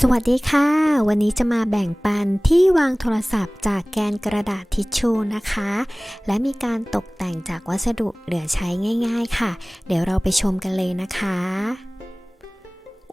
สวัสดีค่ะ วันนี้จะมาแบ่งปันที่วางโทรศัพท์จากแกนกระดาษทิชชู่นะคะ และมีการตกแต่งจากวัสดุเหลือใช้ง่าย ๆ ค่ะ เดี๋ยวเราไปชมกันเลยนะคะ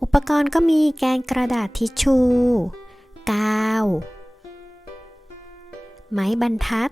อุปกรณ์ก็มีแกนกระดาษทิชชู่กาวไม้บรรทัด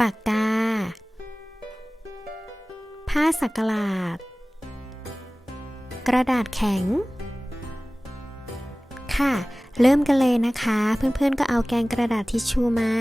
ปากกา ผ้าสักหลาด กระดาษแข็ง ค่ะ เริ่มกันเลยนะคะ เพื่อนๆก็เอาแกนกระดาษทิชชู่มา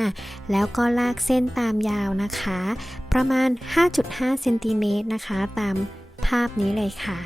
แล้วก็ลากเส้นตามยาวนะคะ ประมาณ 5.5เซนติเมตรนะคะ ตามภาพนี้เลยค่ะ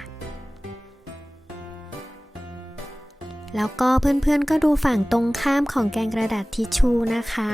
แล้วก็เพื่อนๆก็ดูฝั่งตรงข้ามของแกนกระดาษทิชชู่นะคะ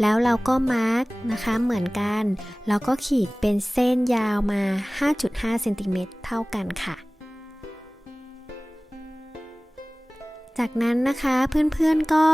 แล้วเราก็มาร์กนะคะเหมือนกัน แล้วก็ขีดเป็นเส้นยาวมา 5.5เซนติเมตรเท่ากันค่ะ จากนั้นนะคะเพื่อนๆก็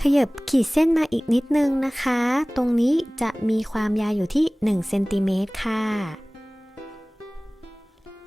ขยับขีดเส้นมาอีกนิดนึงนะคะ ตรงนี้จะมีความยาวอยู่ที่1เซนติเมตรค่ะ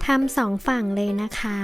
ทำสองฝั่งเลยนะคะ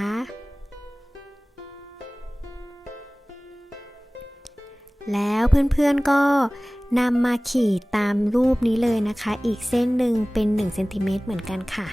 แล้วเพื่อนๆก็นำมาขีดตามรูปนี้เลยนะคะ อีกเส้นหนึ่งเป็น1เซนติเมตรเหมือนกันค่ะ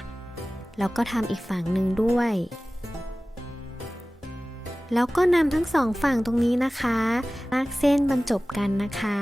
แล้วก็ทำอีกฝั่งหนึ่งด้วย แล้วก็นำทั้งสองฝั่งตรงนี้นะคะลากเส้นบรรจบกันนะคะ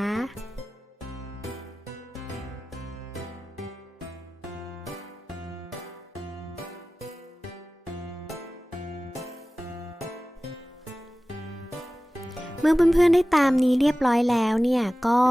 เมื่อเพื่อนๆได้ตามนี้เรียบร้อยแล้วเนี่ยก็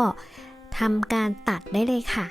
ทำการตัดได้เลยค่ะ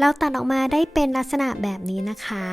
เราตัดออกมาได้เป็นลักษณะแบบนี้นะคะ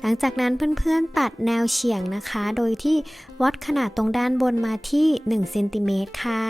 หลังจากนั้นเพื่อนๆตัดแนวเฉียงนะคะ โดยที่วัดขนาดตรงด้านบนมาที่1เซนติเมตรค่ะ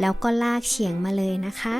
แล้วก็ลากเฉียงมาเลยนะคะ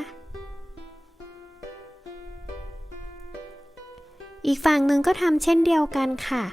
อีกฝั่งหนึ่งก็ทำเช่นเดียวกันค่ะ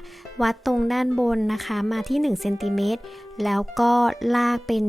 วัดตรงด้านบนนะคะมาที่1เซนติเมตรแล้วก็ลากเป็น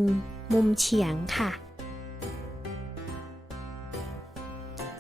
มุมเฉียงค่ะ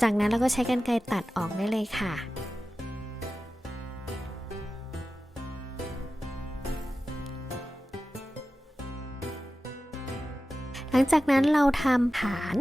จากนั้นเราก็ใช้กรรไกรตัดออกได้เลยค่ะ หลังจากนั้นเราทำฐาน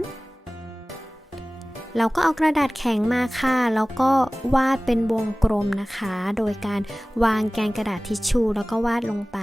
เราก็เอากระดาษแข็งมาค่ะ แล้วก็วาดเป็นวงกลมนะคะ โดยการวางแกนกระดาษทิชชู่แล้วก็วาดลงไป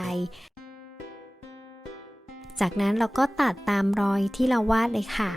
จากนั้นเราก็ตัดตามรอยที่เราวาดเลยค่ะ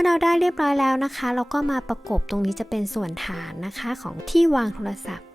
มื่อเราได้เรียบร้อยแล้วนะคะ เราก็มาประกบตรงนี้จะเป็นส่วนฐานนะคะของที่วางโทรศัพท์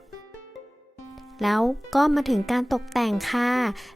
แล้วก็มาถึงการตกแต่งค่ะ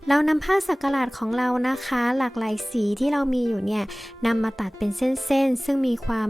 เรานำผ้าสักหลาดของเรานะคะ หลากหลายสีที่เรามีอยู่เนี่ยนำมาตัดเป็นเส้นๆ ซึ่งมีความ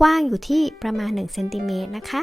กว้างอยู่ที่ประมาณ1เซนติเมตรนะคะ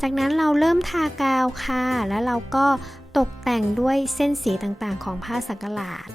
จากนั้นเราเริ่มทากาวค่ะ แล้วเราก็ตกแต่งด้วยเส้นสีต่างๆ ของผ้าสักหลาด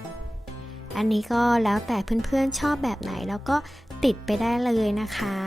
อันนี้ก็แล้วแต่เพื่อนๆชอบแบบไหนแล้วก็ติดไปได้เลยนะคะ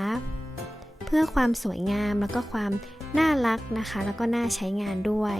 เพื่อความสวยงามแล้วก็ความน่ารักนะคะ แล้วก็น่าใช้งานด้วย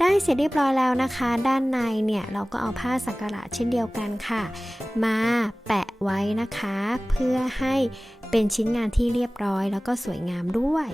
ได้เสร็จเรียบร้อยแล้วนะคะ ด้านในเนี่ยเราก็เอาผ้าสักหลาดเช่นเดียวกันค่ะ มาแปะไว้นะคะ เพื่อให้เป็นชิ้นงานที่เรียบร้อย แล้วก็สวยงามด้วย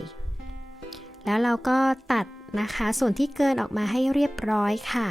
แล้วเราก็ตัดนะคะ ส่วนที่เกินออกมาให้เรียบร้อยค่ะ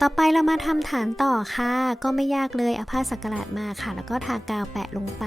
ต่อไปเรามาทำฐานต่อค่ะ ก็ไม่ยากเลยเอาผ้าสักหลาดมาค่ะ แล้วก็ทากาวแปะลงไป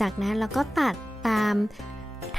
จากนั้นเราก็ตัดตาม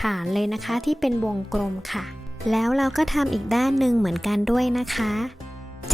ฐานเลยนะคะที่เป็นวงกลมค่ะ แล้วเราก็ทำอีกด้านหนึ่งเหมือนกันด้วยนะคะ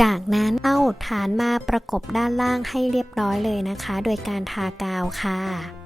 จากนั้นเอาฐานมาประกบด้านล่างให้เรียบร้อยเลยนะคะ โดยการทากาวค่ะ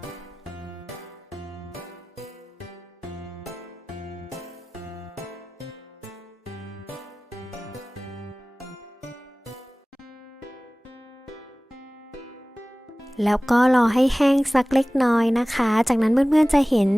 แล้วก็รอให้แห้งสักเล็กน้อยนะคะ จากนั้นเพื่อนๆจะเห็น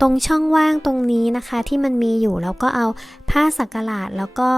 ตรงช่องว่างตรงนี้นะคะ ที่มันมีอยู่แล้วก็เอาผ้าสักหลาดแล้วก็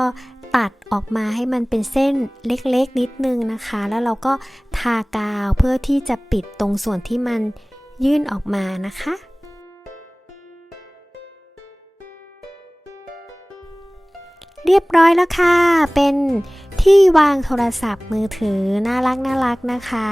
ตัดออกมาให้มันเป็นเส้นเล็กๆ นิดนึงนะคะ แล้วเราก็ทากาวเพื่อที่จะปิดตรงส่วนที่มันยื่นออกมานะคะเรียบร้อยแล้วค่ะ เป็นที่วางโทรศัพท์มือถือน่ารักน่ารักนะคะ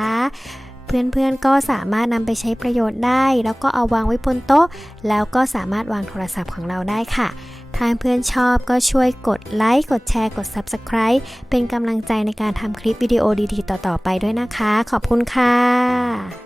เพื่อนๆก็สามารถนำไปใช้ประโยชน์ได้ แล้วก็เอาวางไว้บนโต๊ะ แล้วก็สามารถวางโทรศัพท์ของเราได้ค่ะ ถ้าเพื่อนชอบก็ช่วยกดไลค์กดแชร์กด Subscribe เป็นกำลังใจในการทำคลิปวิดีโอดีๆ ต่อๆไปด้วยนะคะ ขอบคุณค่ะ